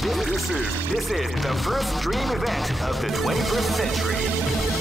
This is this is the first dream event of the 21st century.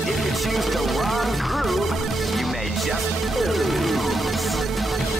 If you choose the wrong groove, you may just lose.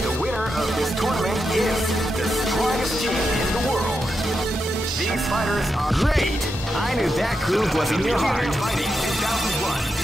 The winner of this tournament is the strongest team in the world. These fighters are great. I knew that groove was in your heart. Fighting 2001.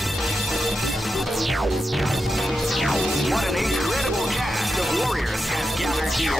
What an incredible cast warriors has gathered here.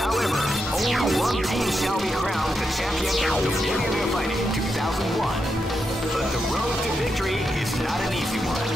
However, only one team shall be crowned the champion of the Millionaire Fighting 2001. But the road to victory is not an easy one.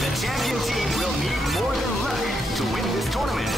The champion team will need more than luck to win this tournament.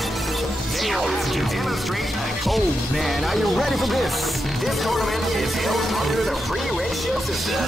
They will have to demonstrate a Oh man, are you ready for this? This tournament is held under the free ratio system.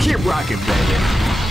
Keep rocking, baby.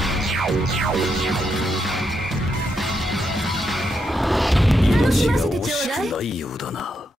命が惜しくないようだな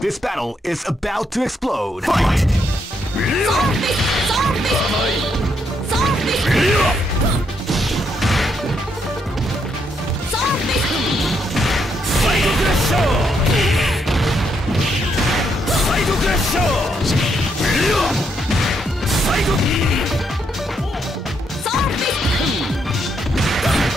This battle is about to explode. Fight! サイドクラッシャーサイドクラッシャーサイド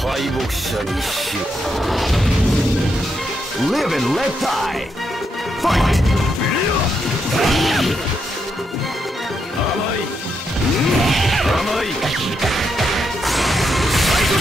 敗北者にしろ Live and let die. Fight! 甘い甘いう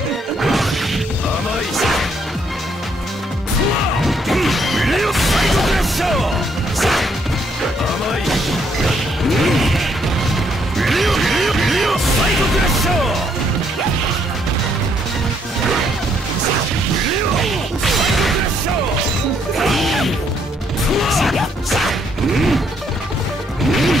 ん、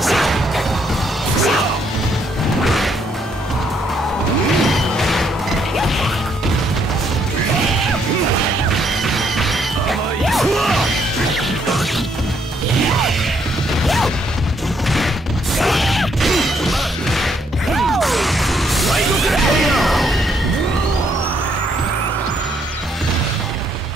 Shut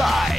And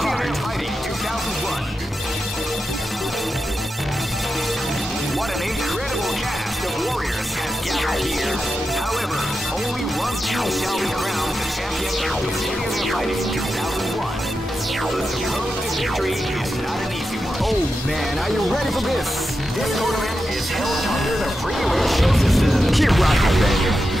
However, only one team shall be crowned the champion of Millionaire Fighting 2001. The road to victory is not an easy one. Oh man, are you ready for this? This tournament is held under the free ratio system. Keep rocking, baby.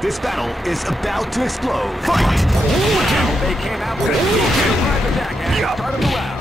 This battle is about to explode. Fight! They came out with a surprise attack at the start of the round.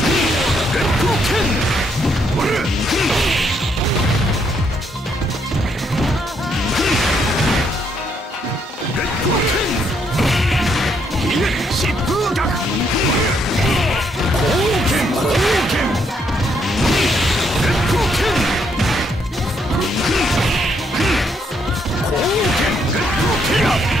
This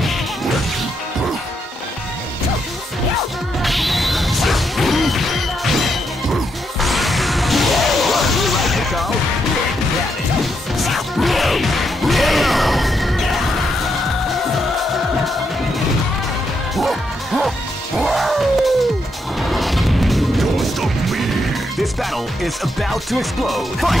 battle is about to explode. Fight!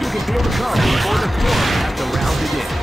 You can feel the card before the floor as the round begins.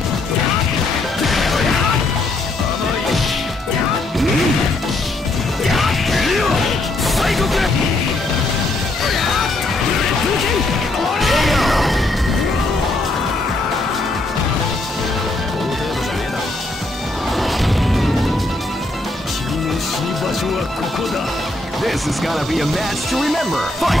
Hammer! Fight!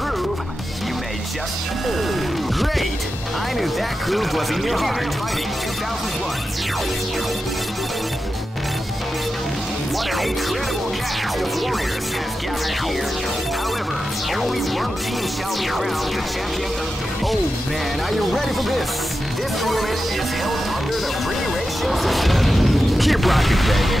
What an cast of warriors has gathered here. However, only one team shall be crowned the champion of the... Oh man, are you ready for this? This tournament is held under the free ratio system. Keep rocking, baby.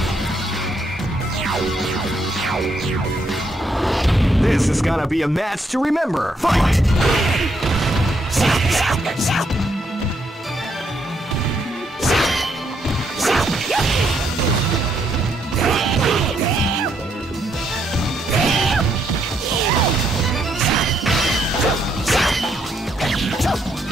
This is gonna be a match to remember. Fight!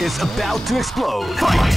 Is about to explode. Fight!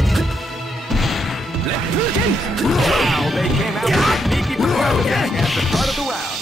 Wow, they came out with a sneaky attack at the start of the round.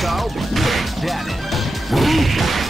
Carl, but you ain't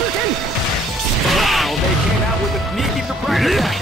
Wow, they came out with a sneaky surprise attack.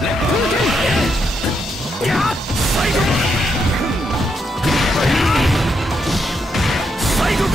Let's Hadouken! Yeah! Psycho! Psycho!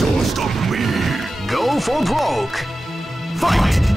Don't stop me! Go for broke. Fight!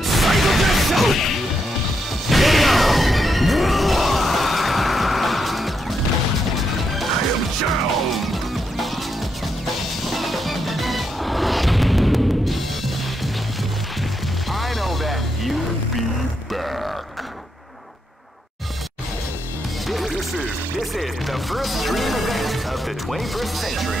21st century.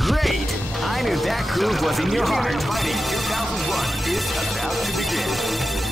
Great! I knew that groove was in your heart. Fighting 2001 is about to begin.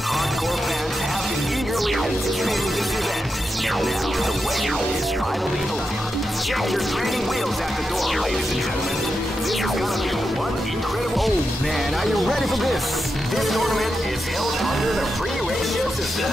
Hardcore fans have been eagerly anticipating this event. Now the wait is finally over. Check your training wheels at the door, ladies and gentlemen. This is gonna be one incredible. Oh man, are you ready for this? This tournament is held under the free ratio system.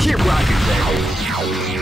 Keep rocking, baby.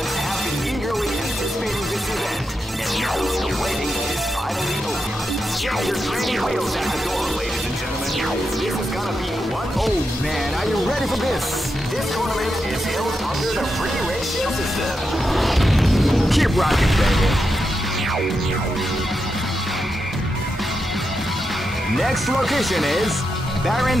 location is Baron.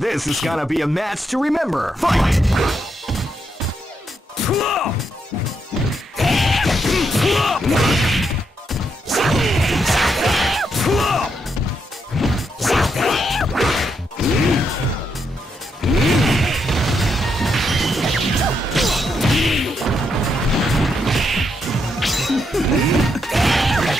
This is gonna be a match to remember. Fight! This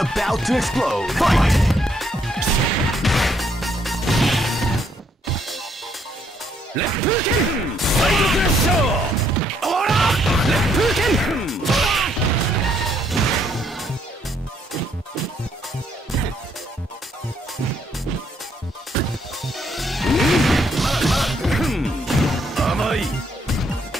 about to explode.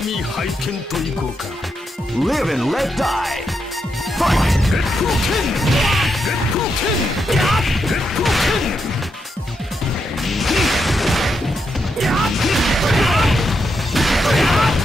闇拝見といこうか。Live and let die. Fight! 鉄砲剣鉄砲剣鉄砲剣やっ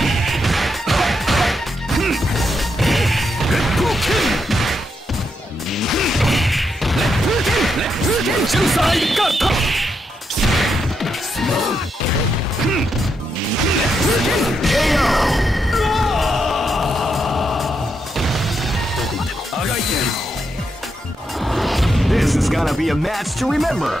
to remember.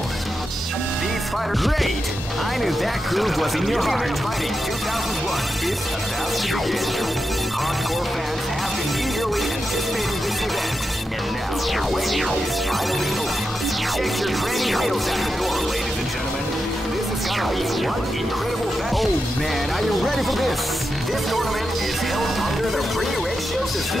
Heart. 2001 is about to begin. Hardcore fans have been eagerly anticipating this event, and now the waiting is finally over. Check your training wheels at the door, ladies and gentlemen. This is gonna be one incredible battle. Oh man, are you ready for this? This tournament is held under the free ratio system.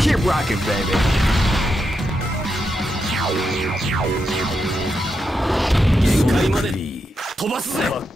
Keep rocking, baby.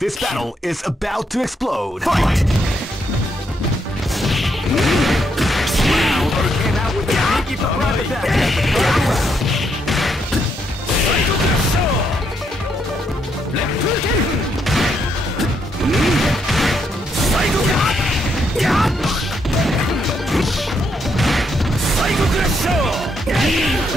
This battle is about to explode. Fight!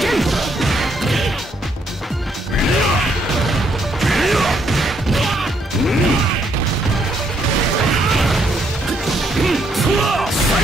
Came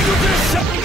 out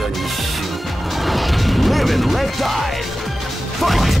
the round. Live and let die. Fight!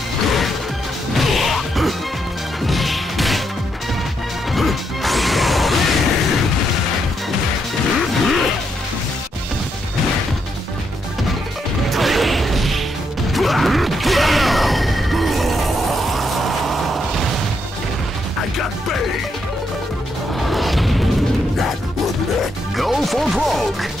To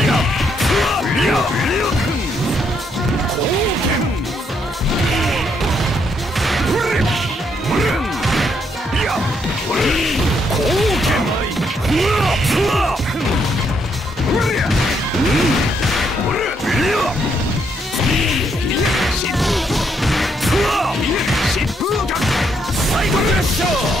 Show!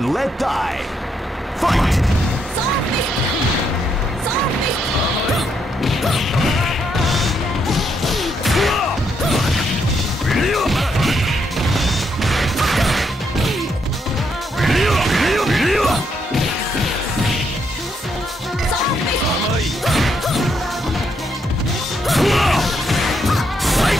And let die.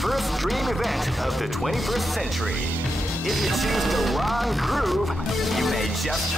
first dream event of the 21st century. If you choose the wrong groove, you may just...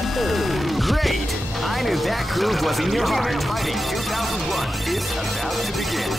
Great! I knew that groove was in your heart. Fighting 2001 is about to begin.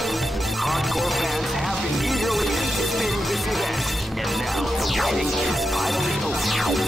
Hardcore fans have been eagerly anticipating this event. And now, the fighting is finally over.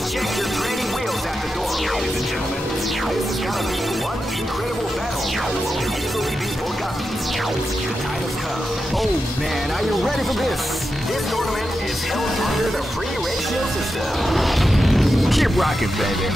Check your training wheels at the door, ladies and gentlemen. This is gonna be one incredible battle that will easily be forgotten. The title Oh man, are you ready for this? This tournament is held under the free ratio system. Keep rocking, baby.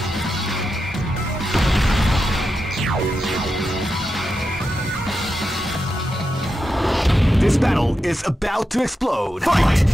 This battle is about to explode. Fight!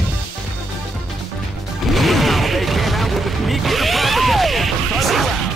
Now they came out with a sneaky surprise attack at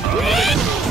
the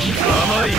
start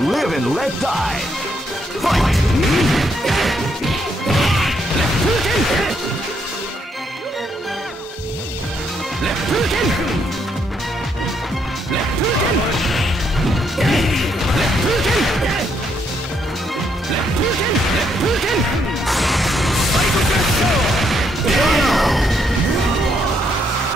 Live and let die. Fight!